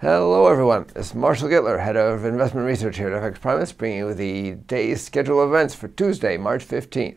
Hello everyone, is Marshall Gittler, head of investment research here at FX Primus, bringing you the day's schedule of events for Tuesday, March 15th.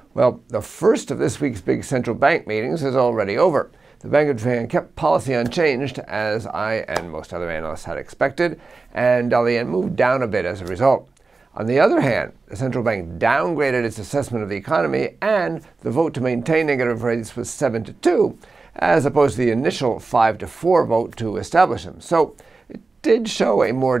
Well, the first of this week's big central bank meetings is already over. The Bank of Japan kept policy unchanged, as I and most other analysts had expected, and dollar yen moved down a bit as a result. On the other hand, the central bank downgraded its assessment of the economy, and the vote to maintain negative rates was 7 to 2, as opposed to the initial 5 to 4 vote to establish them. So it did show a more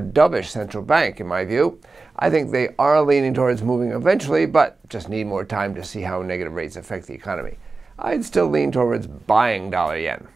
dovish central bank, in my view. I think they are leaning towards moving eventually, but just need more time to see how negative rates affect the economy. I'd still lean towards buying dollar yen.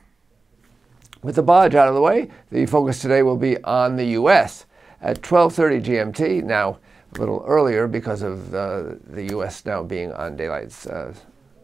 With the BOJ out of the way, the focus today will be on the U.S. At 12:30 GMT, now a little earlier because of uh, the U.S. now being on daylight uh,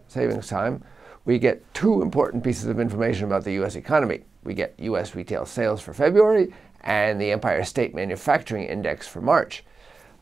savings time, we get two important pieces of information about the U.S. economy. We get U.S. retail sales for February and the Empire State Manufacturing Index for March.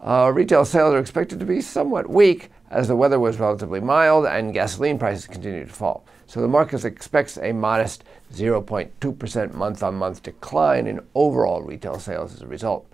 Uh, retail sales are expected to be somewhat weak as the weather was relatively mild and gasoline prices continue to fall. So the market expects a modest 0.2% month on month decline in overall retail sales as a result.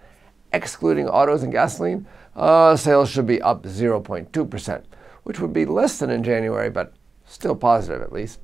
Excluding autos and gasoline, uh, sales should be up 0.2%, which would be less than in January, but still positive at least.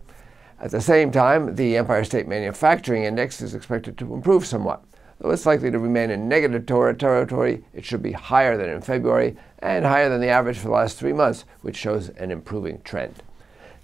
At the same time, the Empire State Manufacturing Index is expected to improve somewhat. Though it's likely to remain in negative territory, it should be higher than in February and higher than the average for the last three months, which shows an improving trend.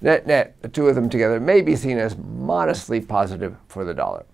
Net net, the two of them together may be seen as modestly positive for the dollar.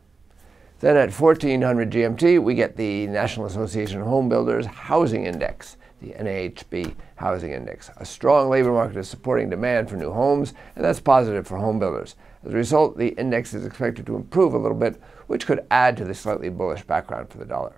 Then at 1400 GMT, we get the National Association of Home Builders Housing Index, the NAHB Housing Index. A strong labor market is supporting demand for new homes, and that's positive for home builders. As a result, the index is expected to improve a little bit, which could add to the slightly bullish background for the dollar.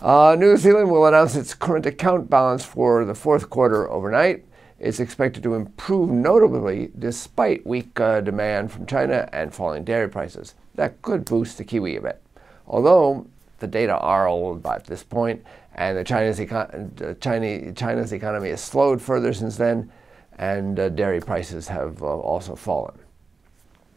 Uh, New Zealand will announce its current account balance for the fourth quarter overnight. It's expected to improve notably despite weak uh, demand from China and falling dairy prices. That could boost the Kiwi a bit. Although the data are old by this point, and the Chinese, eco- Chinese, China's economy has slowed further since then, and uh, dairy prices have uh, also fallen.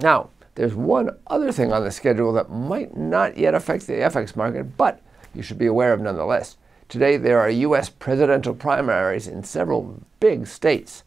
Now, there's one other thing on the schedule that might not yet affect the FX market, but you should be aware of nonetheless. Today, there are U.S. presidential primaries in several big states.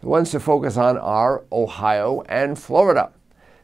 The ones to focus on are Ohio and Florida.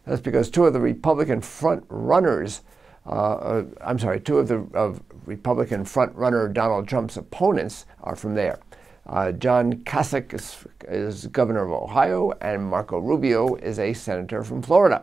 That's because two of the Republican front runners, uh, I'm sorry, two of the of Republican front runner Donald Trump's opponents are from there. Uh, John Kasich is, is governor of Ohio, and Marco Rubio is a senator from Florida.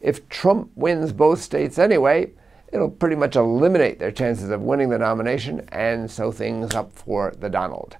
If Trump wins both states anyway, it'll pretty much eliminate their chances of winning the nomination and sew things up for the Donald.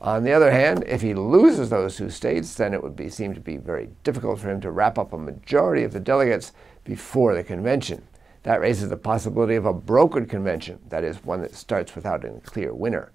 On the other hand, if he loses those two states, then it would be, seem to be very difficult for him to wrap up a majority of the delegates before the convention. That raises the possibility of a brokered convention, that is, one that starts without a clear winner.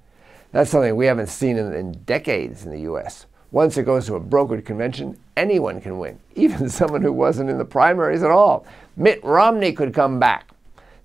That's something we haven't seen in, in decades in the U.S. Once it goes to a brokered convention, anyone can win, even someone who wasn't in the primaries at all. Mitt Romney could come back.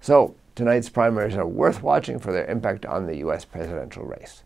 So tonight's primaries are worth watching for their impact on the U.S. presidential race.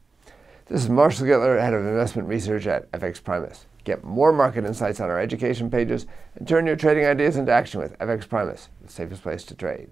This is Marshall Gittler, head of investment research at FX Primus. Get more market insights on our education pages and turn your trading ideas into action with FX Primus, the safest place to trade.